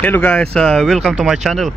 hello guys uh, welcome to my channel.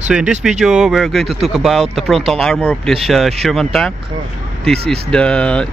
So in this video we're going to talk about the frontal armor of this uh, Sherman tank. This is the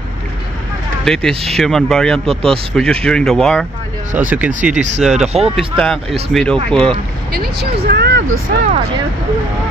latest Sherman variant what was produced during the war. So as you can see this uh, the whole of this tank is made of uh,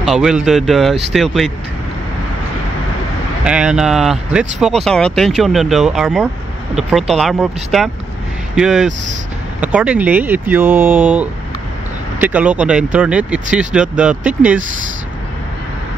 a welded uh, steel plate. And uh, let's focus our attention on the armor the frontal armor of this tank. Yes accordingly if you take a look on the internet it says that the thickness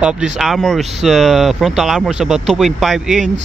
of this armor is uh, frontal armor is about 2.5 inch.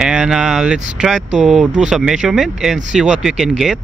And uh, let's try to do some measurement and see what we can get.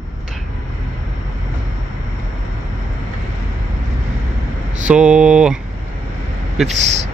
So let's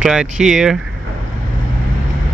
try it here.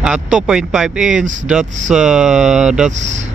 At 2.5 inch that's uh, that's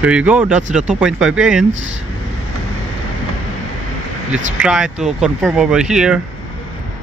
there you go that's the 2.5 inch. Let's try to confirm over here.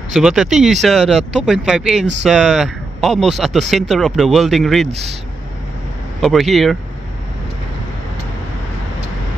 So but the thing is uh, the 2.5 inch uh, almost at the center of the welding reeds over here.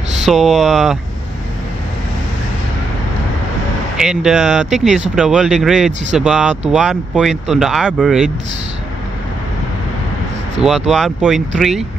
So uh, and the thickness of the welding reeds is about one point on the average. It's what 1.3 it's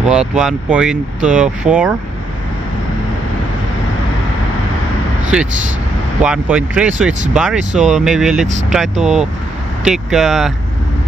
about 1.4 so it's 1.3 so it's varies so maybe let's try to take uh,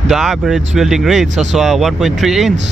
the average welding rates as uh, 1.3 inch.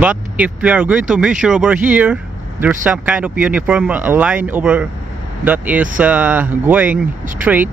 But if we are going to measure over here there's some kind of uniform line over that is uh, going straight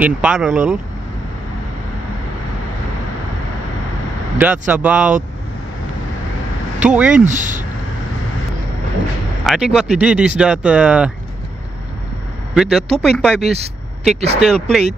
in parallel that's about two inch. I think what they did is that uh, with the 2.5 inch thick steel plate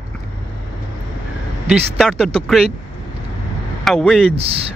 they started to create a wedge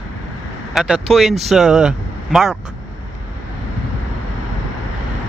at the 2 inch uh, mark.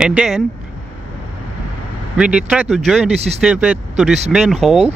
And then when they try to join this steel plate to this main hull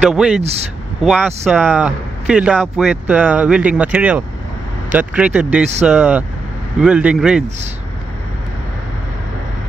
the wedge was uh, filled up with uh, welding material that created this uh, welding reeds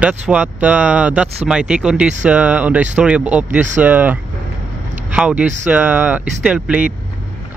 that's what uh, that's my take on this uh, on the story of, of this uh, how this steel plate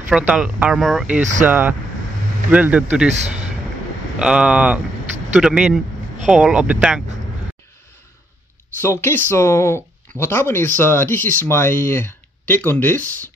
frontal armor is welded to this to the main hull of the tank so okay so what happened is uh, this is my take on this.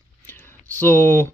So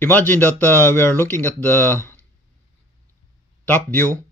imagine that uh, we are looking at the top view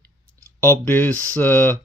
of this uh,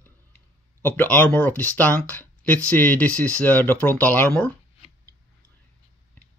of the armor of this tank. Let's say this is uh, the frontal armor.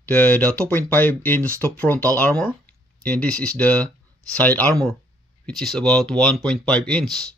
The the 2.5 inch top frontal armor. And this is the side armor which is about 1.5 inch.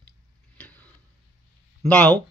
Now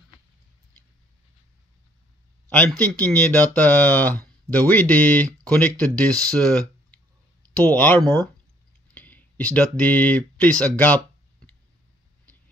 I'm thinking that uh, the way they connected this uh, two armor is that they place a gap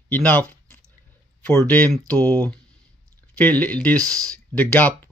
enough for them to fill this the gap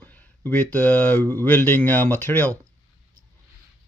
with uh, welding uh, material.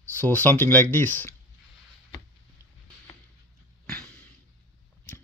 So something like this.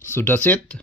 So that's it.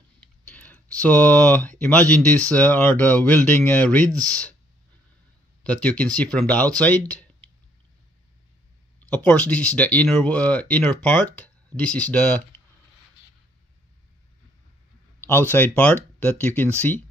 So imagine these uh, are the welding uh, reeds that you can see from the outside. Of course this is the inner uh, inner part. This is the outside part that you can see.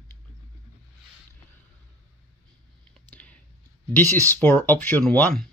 This is for option 1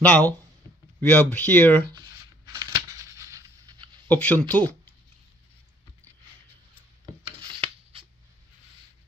now we have here option 2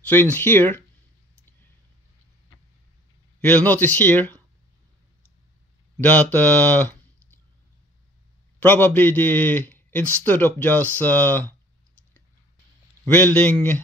so in here you'll notice here that uh, probably the instead of just uh, welding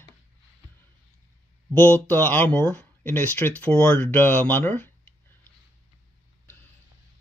both uh, armor in a straightforward uh, manner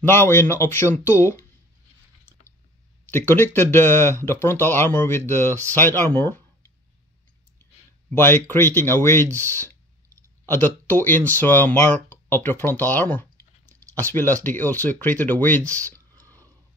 now in option 2 they connected the, the frontal armor with the side armor by creating a wedge at the 2 inch uh, mark of the frontal armor as well as they also created the wedge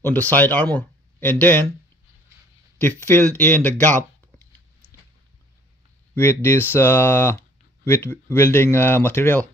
on the side armor. And then they filled in the gap with this uh, with welding uh, material.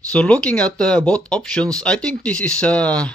So looking at uh, both options I think this is uh,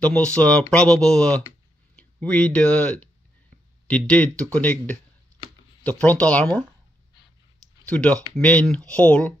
the most uh, probable uh, way the, they did to connect the frontal armor to the main hull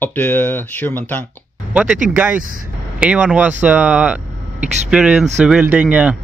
of the Sherman tank. What I think guys, anyone who has uh, experienced welding uh,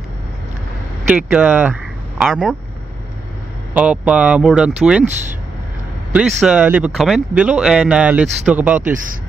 thick uh, armor of uh, more than 2 inch, please uh, leave a comment below and uh, let's talk about this.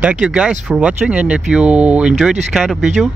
Thank you guys for watching and if you enjoy this kind of video,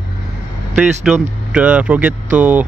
please don't uh, forget to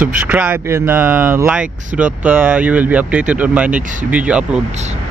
subscribe and uh, like so that uh, you will be updated on my next video uploads